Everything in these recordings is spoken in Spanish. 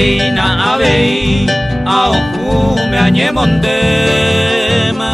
copeina avei a oju me añemondema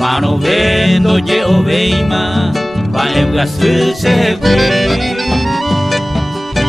mano vendo ye oveima Vaembga susegui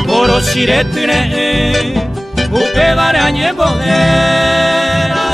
Koro shiretune Upe vare añebodera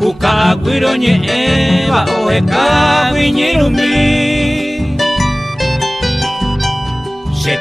Ukaguiro nye eva oe kaguiñirumi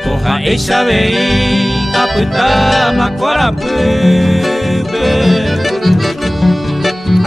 Shekoha eisabei aputa makwarapupe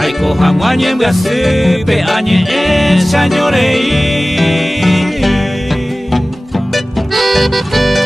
Aiko hamwanye mbwasipe anye eshanyorei Upe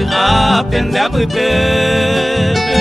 Abu apende abu pepe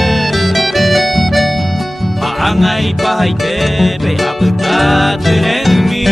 Paanga y paja y tepe Abu taturemi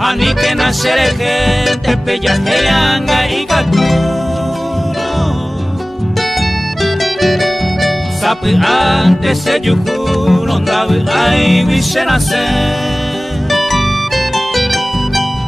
Ani que nacer gente pellajeanga y gaturo Sapi antes se yukuro ndawi nacer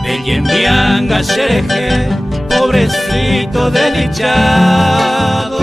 Bellemianga sereje pobrecito desdichado.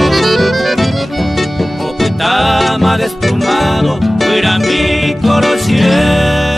Opetama desplumado fuera mi conocido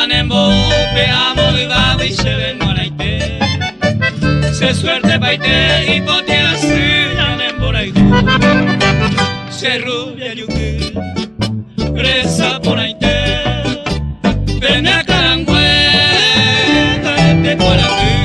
panembo pe amo y va y se ven moraite Se suerte baite y potia se llanen por ahí Se rubia yuki Presa por ahí Pene carangüe Te por aquí.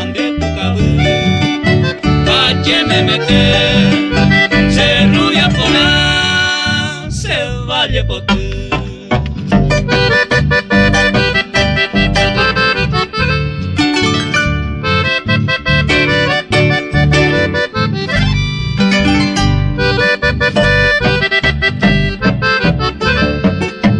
Ande tu cabú me mete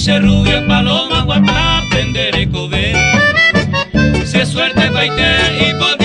Se rubia paloma guapa pendere cobe Se suerte baite y podía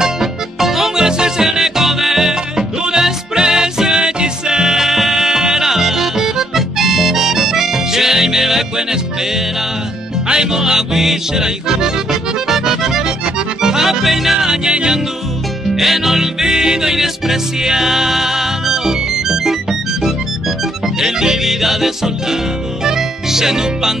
se no pan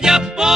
llevo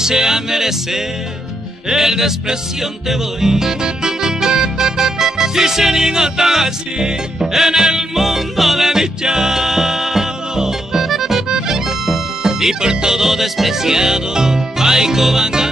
sea merecer el despreción te voy. Si se niega así en el mundo de dichado y por todo despreciado hay cobanga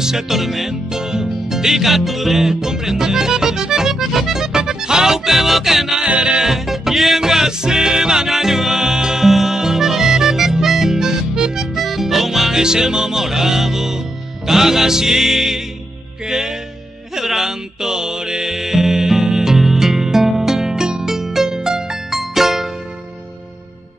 se tormento, de comprender. Haupevo que na ere yenga semananywa Oma ese morado caga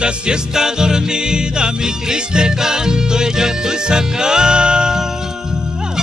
Si está dormida, mi triste canto, ella tú acá.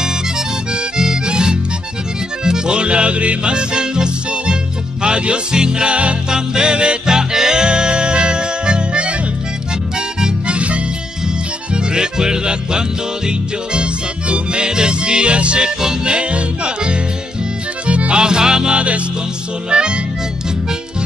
Con lágrimas en los ojos, adiós ingrata, bebeta, Recuerda cuando dichosa tú me decías se con el a jamás desconsolado,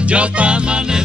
ya pa' voluntad.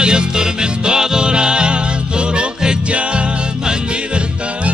Adiós tormento adorado, lo que llama en libertad.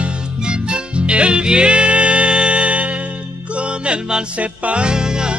El bien con el mal se paga,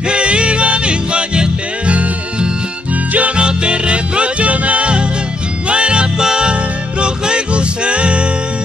que iba mi yo no te reprocho nada roja y en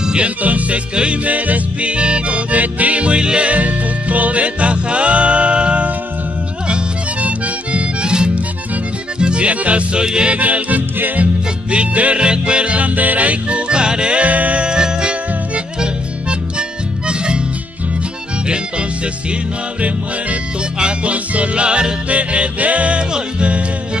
he de volver.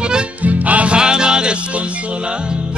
A jamás desconsolado,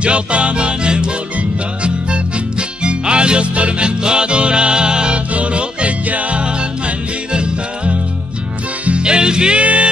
yo en voluntad. Adiós tormento adorado, lo que llama en libertad. El bien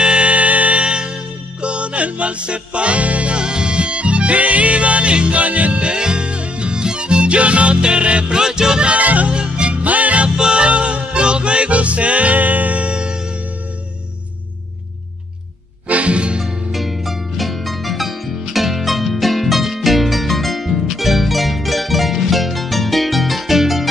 el mal separa, que iban engañete. Yo no te reprocho nada, para por gocé.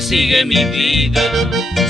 Sigue mi vida,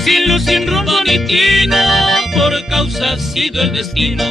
sin luz, sin rumbo ni tino, por causa ha sido el destino,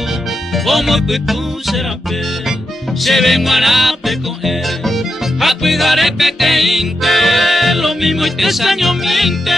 como que tú serás se ven guarape con él, a cuidar el inte, lo mismo y tres años miente,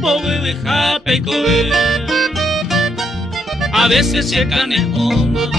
pobre de jape y. A veces se cane oma,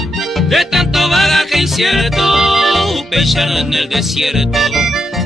de tanto bagaje incierto, pechar en el desierto,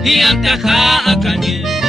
y ante a cañer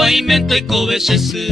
movimento ikobesese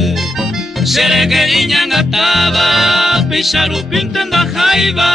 seregegiña ngatava pixarupinte nda jaiva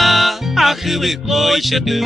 ajiwikoixete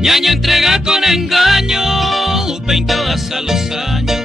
Ñaña entrega con engaño, pintadas a los años,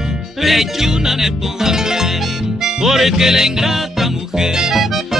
una nepojabe, porque la ingrata mujer,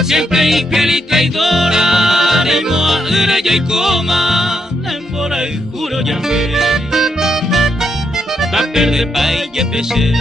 siempre infiel y traidora, de moa ella y coma, embora y juro ya que, va a perder pa' ella peche,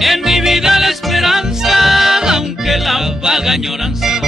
en mi vida la esperanza, aunque la vaga añoranza,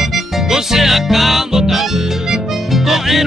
goce a cambo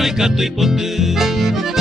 y canto y poté.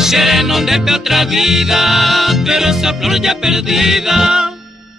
Sereno de otra vida, pero esa flor ya perdida,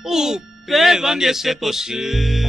uh, que van y ese posible.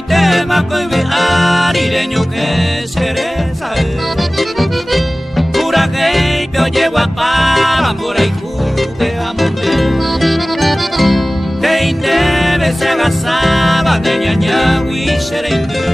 Eta ite makoibe arireño que cereza Pura gay pio lleva para mora y jude amonte Te indebe se agasaba de ñaña wishereinde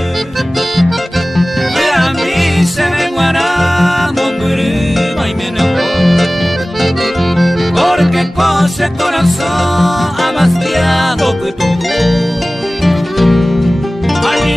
A mí se me guará monguru y meneo Porque con ese corazón amastiado que tu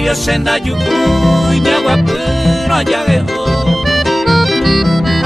Alivio senda yuku y agua pero allá veo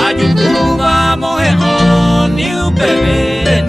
Ayuku vamos a ni un bebé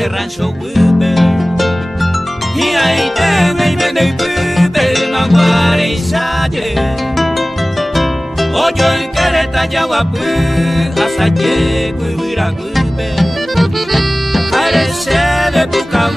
ese rancho hupe. Y ahí te me vende y pupe, maguare y salle. Oyo en careta ya guapu, hasta que cuibira hupe. Carece de puca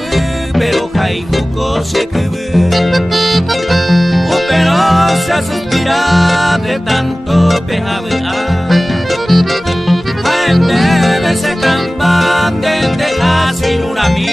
pero jai juco se cubre. Oh, pero se suspira de tanto pejabe. Jaime se camba camban de así una mi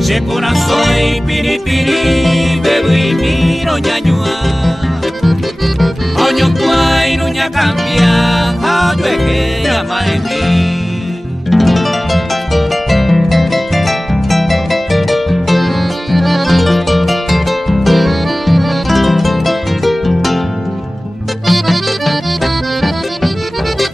Se soy piri piri Bebi miro ñañua. Oño cuay nuña cambia Oño que llama en mí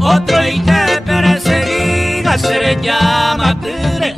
Otro y te perseguiga se llama tere.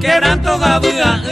Quebranto gabuga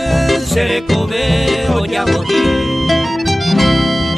se cobe ya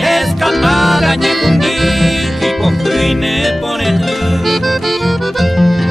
Escapada ñecundi y pojuine pone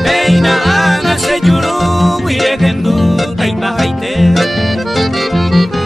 Peina ana se yuru wiregendu taipajaite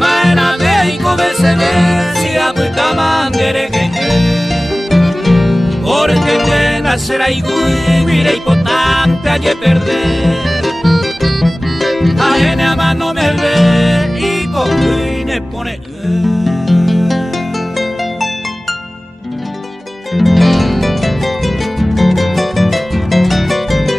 Maena veiko besebe si aputa mangerege porque tenga será igual, mira importante hay perder. A mano me ve y me pone.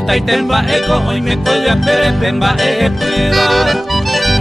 Eta temba eko oime koia pere temba ege prueba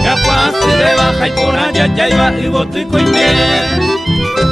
Gapua zireba jaipura ja jaiba ibotuko ime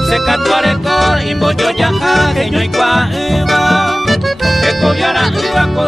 Sekatuareko imbo jo geinoikoa eba Eko yara ibako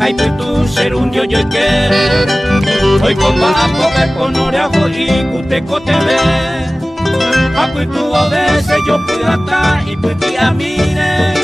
jaieko zerundio joike Oiko ba ikuteko Akuitu obese yo puata y puti amine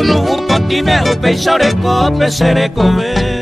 Unu upotime upe shoreko pesereko be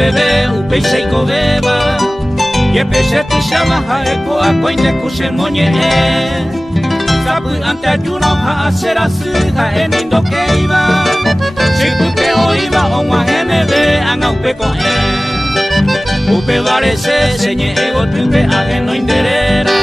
bebe un peixeiko beba Ye peixeti xama e. ha eko a koine kushe moñe e. Zapu ante a yuno ha a xera su ha e nindo ke iba o iba o anga upe e. Upe vare se se nye ego tunde a geno inderera.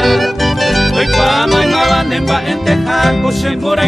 Oi pa ama ina la nemba ente ha kushe mora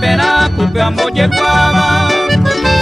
pera kupe amo guaba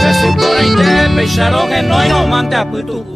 Se supora inde peixaro que no no mante aputu Sepia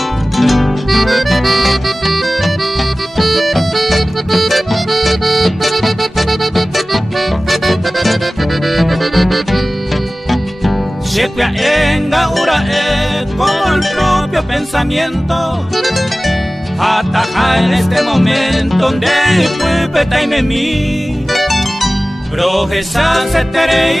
Se terei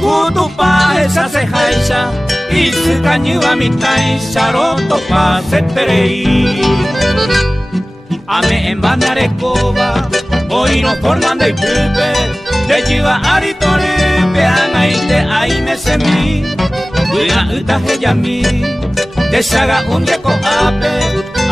Kutupa esa se jaisa Y su cañuva mi tai Charoto pa se terei Ame en bandarecoba Hoy no forman de pulpe De chiva aritore peana y te ahí me semi Cuida uta heyami Deshaga un yeco ape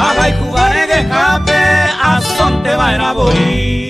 Haga y jugar en jape A son te va a boy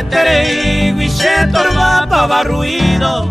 se terei se torba ruido.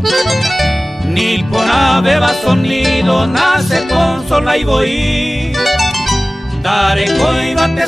Ni por ave va sonido nace con sol y voy Dare coi te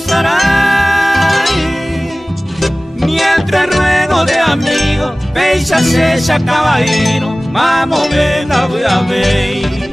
Mientras ruego de amigo Peixa se caballero Mamo ven a ver.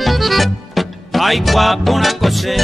Ay guapo una cosé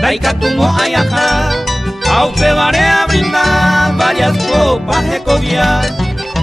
Dai catumo ay ajá Aupe vare a brindar varias copas de cobiar,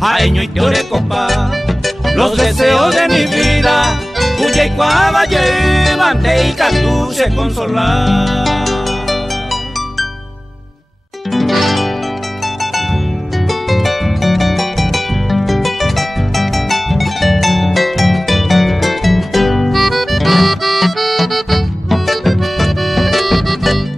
año y teore copa, los deseos de mi vida, cuya y llevan y se consolar.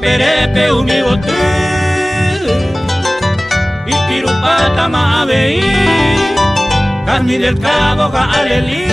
perepe unibote y pirupata mabei Carmi del cabo gareli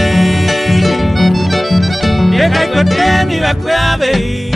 Llega y corte mi vacuabei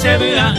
se ve se vea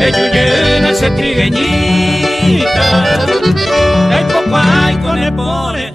Ellos llena se trigueñita. Hay poco hay con el pone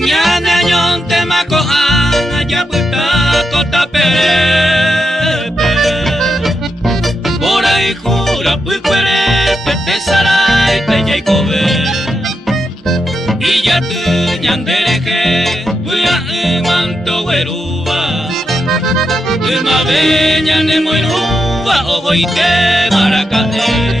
Beña ne moinuba ojo y te maracae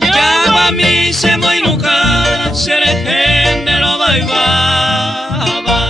Llama a mí se moinuca se le gente lo baibaba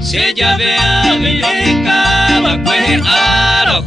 Si ella ve a mi rica va a aro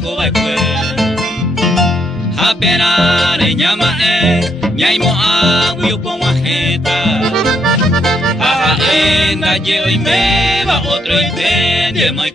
va a pena re llama e ñaimo agua yo pongo ajeta Aja enda llevo y me va otro y pende mai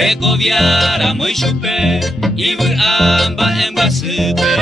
cobre Egoviara moi chupe Ibu amba emba supe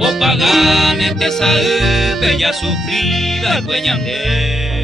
O pagane te saupe Ya sufrida cueñande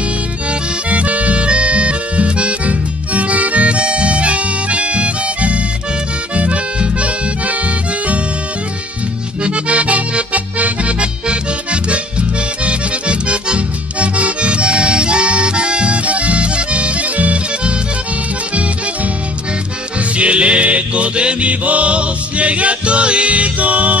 de mi voz llegue a tu oído,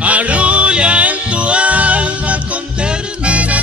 arrulla en tu alma con ternura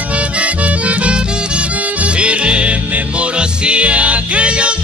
y rememora así aquellos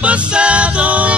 pasado.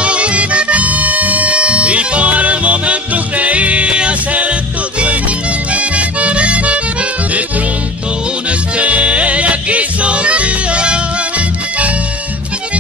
Y por el momento creía ser tu dueño. De pronto una estrella quiso brillar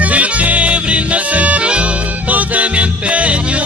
y te brindas el fruto de mi empeño.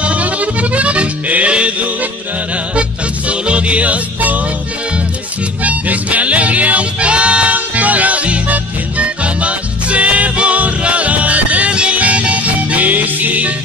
Que durará tan solo días podrá decir es mi alegría un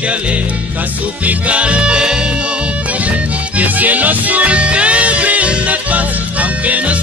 si te alejas suplicarte no y el cielo azul te brinda paz aunque no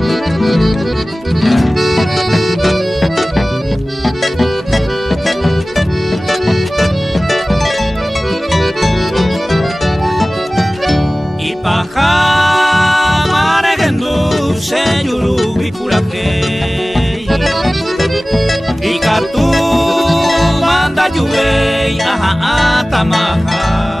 Ey, ajá, atamaja.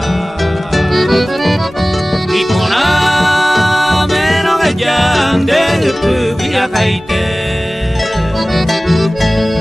Y con a menos que ya de pubia caite.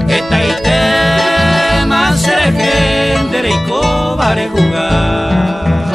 Esta ite más sergente y cobarde jugar.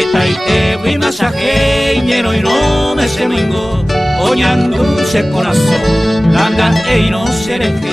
Eta ite bui masaje ñero y no me se mingo Oñandu se corazón. Langa e no sereje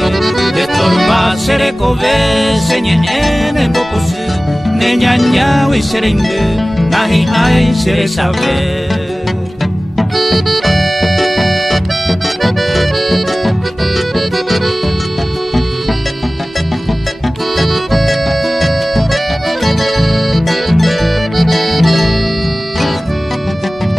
De torba sereko be señe en el bocosu Neña ñao y serenge Nahi ai sere saber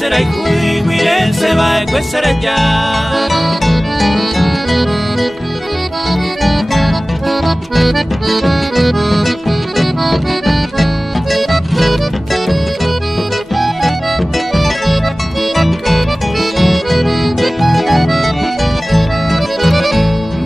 será y cuire se va a será ya.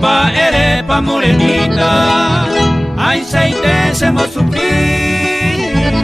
Va erepa morenita, ay se hemos sufrir.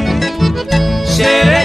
Seré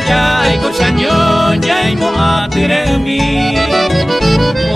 atire mi.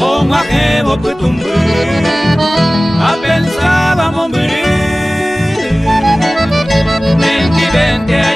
O maje bo putumbu, a pensaba mo morir. Menti vente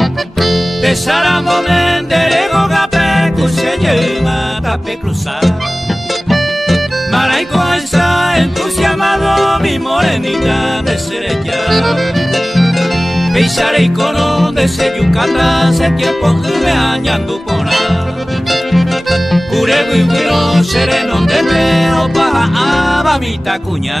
Cure guiguiro sereno de meo paja abamita cuña.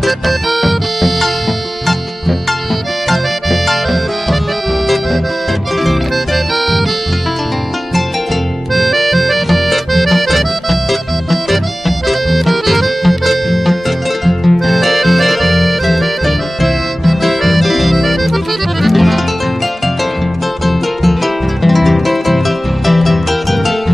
Que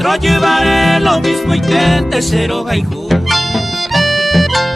otro llevaré lo mismo intente ser gaijú.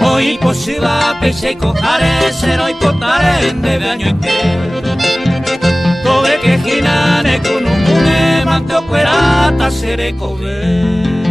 Hoy posible pese y cojaré cero y potare en de año y que Tobe que ginane con un mune mante o cuerata seré cobe.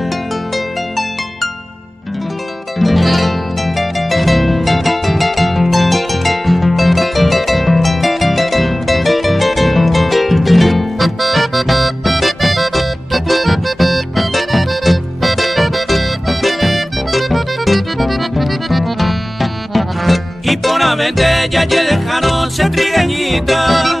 Ya ye dejaron ser trigueñita,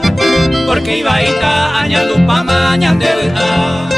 porque iba a estar añando pa' mañana de verdad.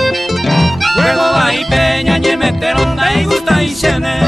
Luego va y peña y meteron da y gusta y cene,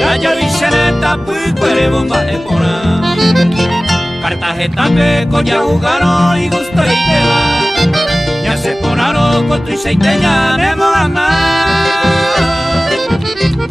ya yo y cene tapu y cuere bomba de pora. Cartagena peco ya jugaron y gusto y queda, ya se ponaron con tu y seiteña de más.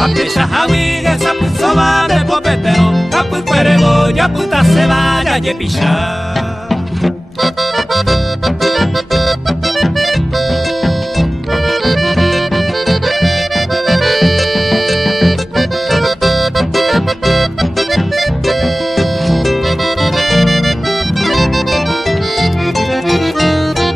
Ge sapu soba de popetero. Kapu cuervo ya puta se vaya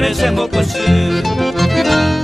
trampa, pero ese moco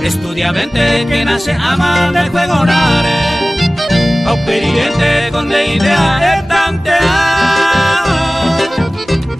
Estudia vente que nace ama de juego rare. Auperiente con de idea.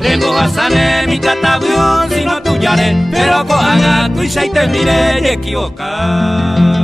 Tengo hasane mi catavión si no tuyare, pero cojan tu y te mire y equivocar.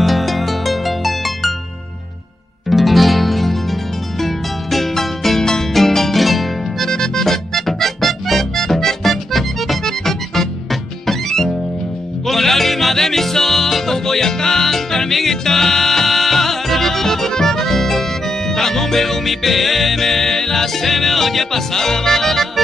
Mi PM la me oye pasaba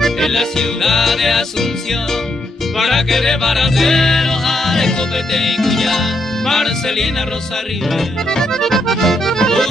en la ciudad de Asunción. Para que de baratero a copete y cuya Marcelina Rosa un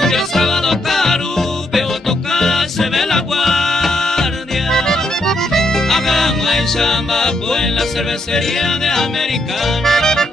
día sábado caro veo tocar se ve la guardia. Hagamos en chamba en la cervecería de Americana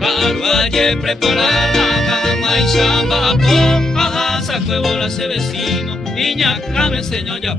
Caruaye preparada hagamos en chamba fue bola ese vecino, niña me enseñó ya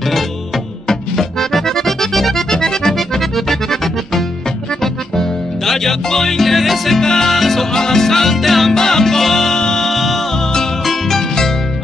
Daya coin en ese caso a Sante.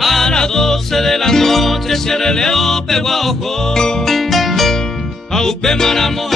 A las doce de la noche se releo pegó a upe maramo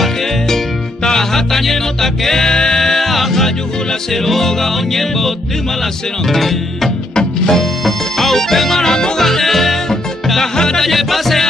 aje, taja tañeno taque, a yuhula seroga, oñembo tima la seronque upe maramogale, tajata y pasear.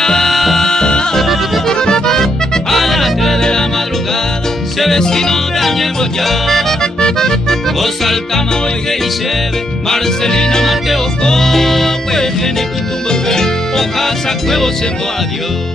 A las tres de la madrugada, se vecino de ya. O saltama oye y ve, Marcelina Mateo, pues tiene cutumbo que, o casa cuevo siendo adiós.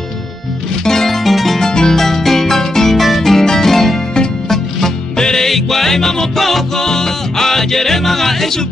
Dere y guay mamo poco, ayer maga en su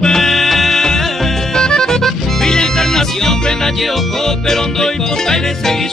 encarnación prenda ojo pero no importa y le seguí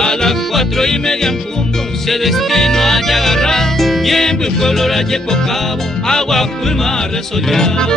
A las cuatro y media en punto se destino a agarrar. Y en el pueblo la llevo cabo agua fulma resollado.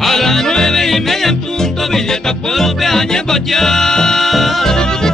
A las nueve y media en punto billeta pueblo peañe ya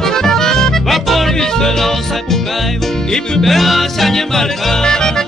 Suelo sapucaibo y pupea se añe embarcar.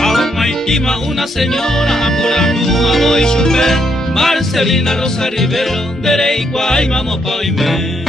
A una íntima una señora apurando a voy chupé Marcelina Rosa Rivero, de y vamos pa' me.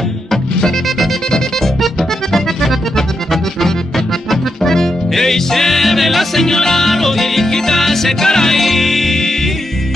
Ey, se ve la señora, dirigita ese caraí.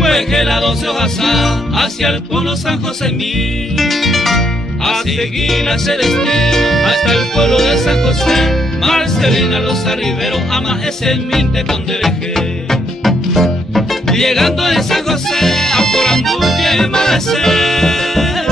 Pues que la doce hojas hacia el pueblo San José mí. A seguir ese destino hasta el pueblo de San José. Marcelina Rosa Rivero ama ese minte con dereje. Llegando a San José, aporando y amanecer.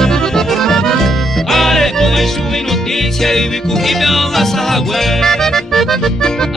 Areco de su noticia y vi cuquipeo a Sahagüe.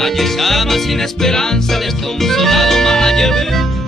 Allí llama sin esperanza, desconsolado más allá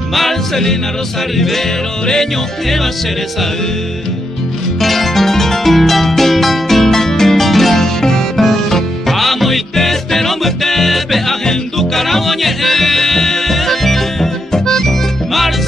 Marcelina Rosa Rivero, Oreño, que va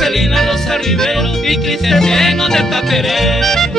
Marcelina Rosa Rivero y Cristian donde está Pérez.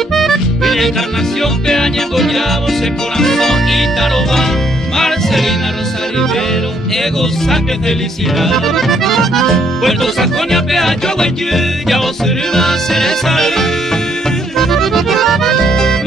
Mi encarnación que añe Goyabo se corazón y taroba. Marcelina Rosa Rivero, ego saque felicidad. Puerto Sajonia, Pea, yo ya vos a ser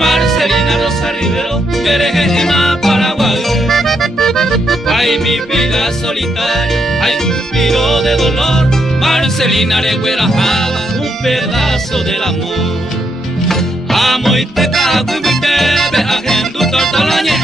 Marcelina Rosa Rivero, eres Paraguay. Ay, mi vida solitaria, hay un suspiro de dolor Marcelina le un pedazo del amor. Amo y te cago y bebe agendo tortolañe.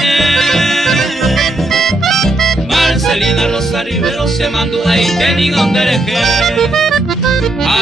Marcelina Rosa Rivero se mandó ahí teni donde dejé.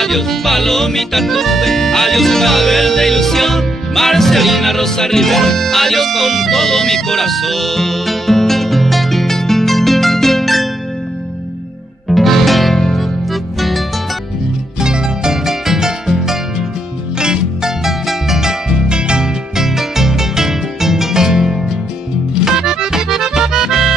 Adiós palomita tuve, adiós la de ilusión. Marcelina Rosa Rivero, adiós con todo mi corazón.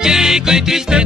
Allí coi triste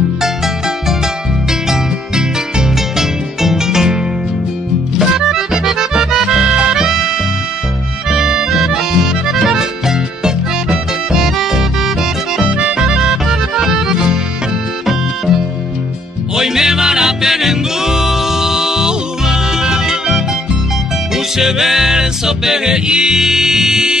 pegueída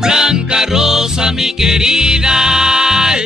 Blanca rosa mi querida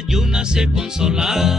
Yuna se consola.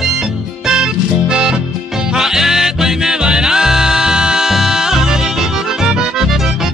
A esto y me baila.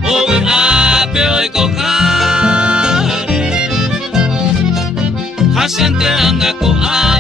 Hoy a peo y cojare Hacente anda coate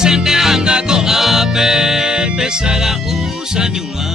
Asente anga ko ape pesaga usanyua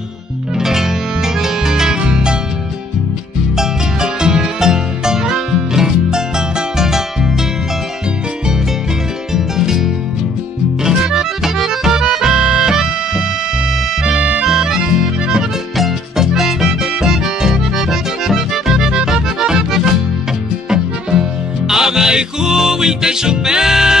y juguinte chupé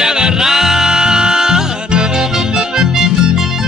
ya agarrar.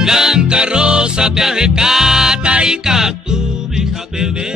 Blanca rosa de cata y catu hija bebé.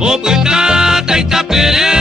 O puitata y tapere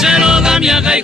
se lo da mi aga y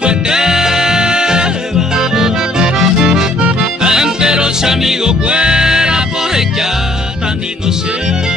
ante los amigos fuera por ella tan inocente.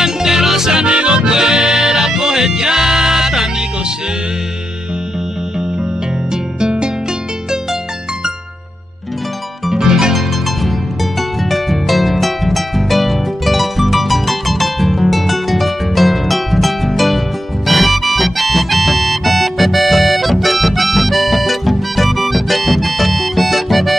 Ante los amigos fuera poeta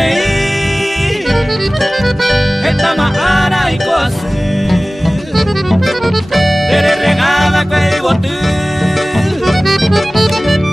señores, esta mahara y coase, de regada que y bote,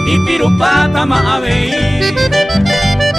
y pirupata maave,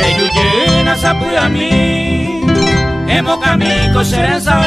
ellos llena sapuya mí, hemos camico serenza,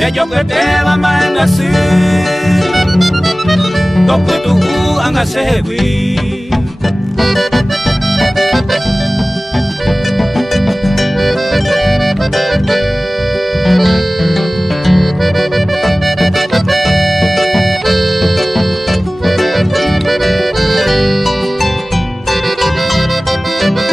ellos que te van a engacer, toco tu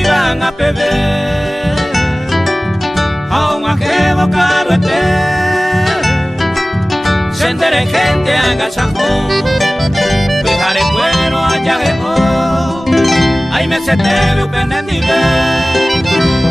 yuiran a Aun a jevo caro este Sendere gente agachajón Dejaré cuero allá Ay me se te ve upenden nivel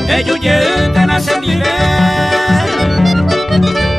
Ellos yenten a nivel.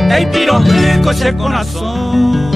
Te piro rico ese corazón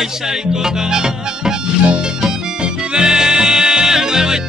Haisha y De nuevo y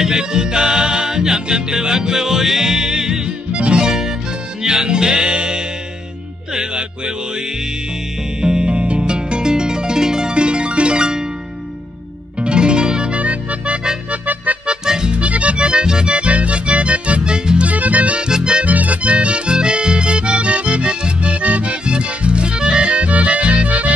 ejecuta Ñandente y Ñandente va cuevo y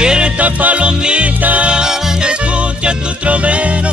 Despierta palomita, escucha tu trovero,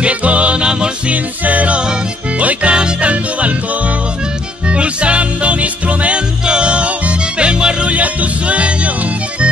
que con amor sincero hoy canta en tu balcón, pulsando mi instrumento, vengo a tu sueño,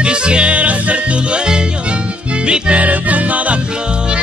quisiera ser tu dueño, mi perfumada flor.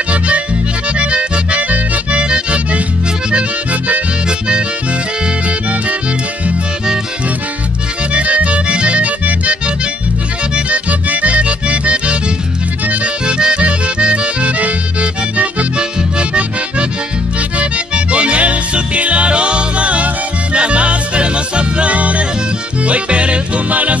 Las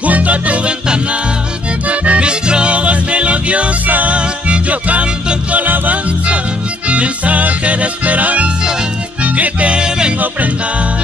junto a tu ventana. Mis trovas melodiosas, yo canto en tu alabanza, mensaje de esperanza que te vengo a prendar.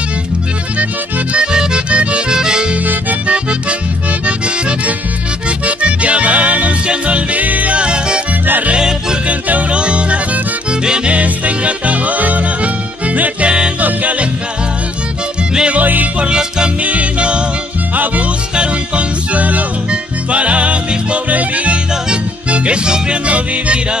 Que sufriendo vivirá.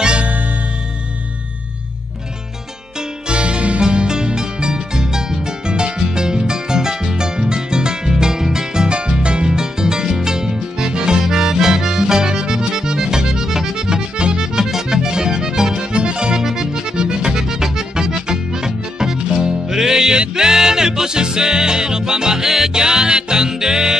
Del posesero, pamba ella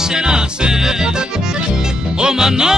se nace. O más no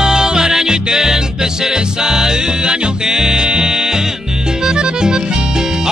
araño intente ser esa daño gene.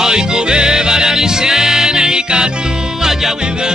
Ay, cobe vale a nicene y catúa ya vive.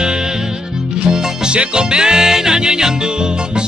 Se cope na ñeñando,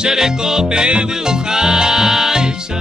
se le cope dibujaisa.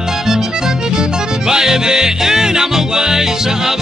Va a ver en amaguaisa.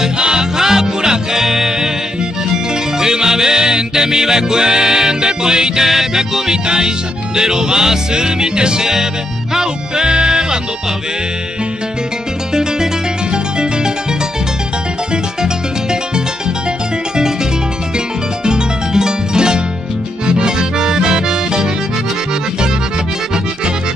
Vente mi becuende poite pecumitaisa De lo base mi te sebe Aupe esperando pa' ver.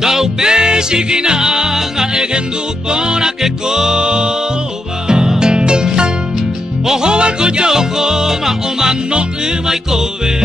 Daupe sigina pona que koba Ojo barco ya ojo ma o mano uma y kobe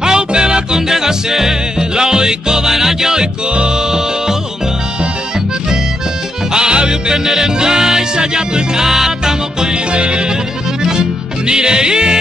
Aupe va con degase la oiko va na yo y koma Abiu penerenda isa ya pukata mo koibe Nire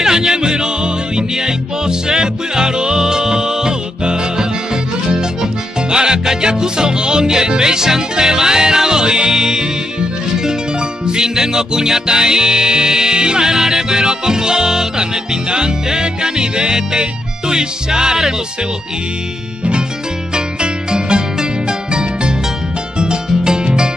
ina nyemuro ini ai pose pu arota para callar tu son y el te va a hoy. Sin tengo cuñata y me pero pongo tan el pindante canivete, tu y sare vos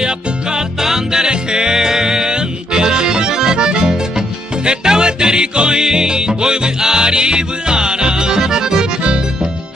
ate apukatan dere gente Etawa teriko i hoy vi ari vi ara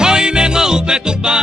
Hoy me upe tu pa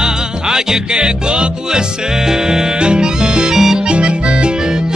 aye que koku ese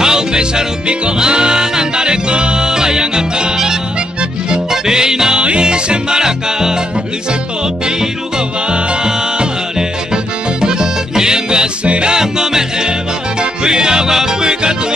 Hau pesar pico andare ko bayangata Peina i sembaraka Lise popiru govare Niembe sirando me eva aukera bapekatu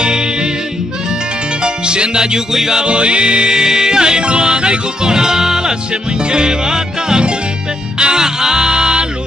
Senda jukui gaboi Ainoa daikupona Latxe moinke baka kuipe Ahalo